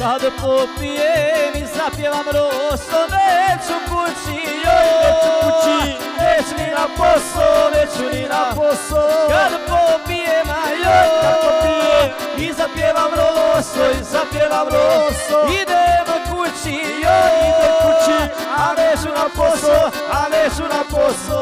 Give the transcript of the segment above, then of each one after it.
Kad popijem i zapjevam rosto Neću kući, joj, neću kući. Neću ni na posao, neću ni na posao. Kad popijem, a joj, kad popijem. I zapjevam rosto, i zapjevam rosto. Idemo kući, joj, idem kući. A neću na posao, a neću na posao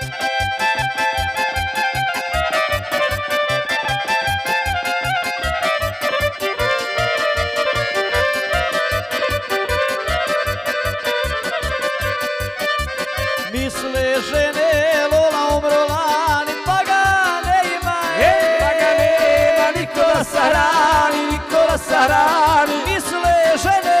sarani, niko da sarani Misle žene,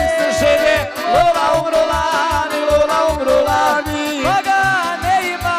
misle žene Lola umrolani, Lola umrolani Pa ga ne ima,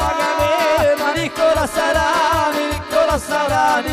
pa ga nema Niko da sarani, niko da sarani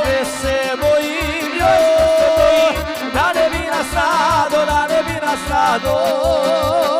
sve se bojim, joj da ne bi nastado, da ne bi nastado.